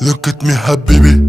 Look at me habibi.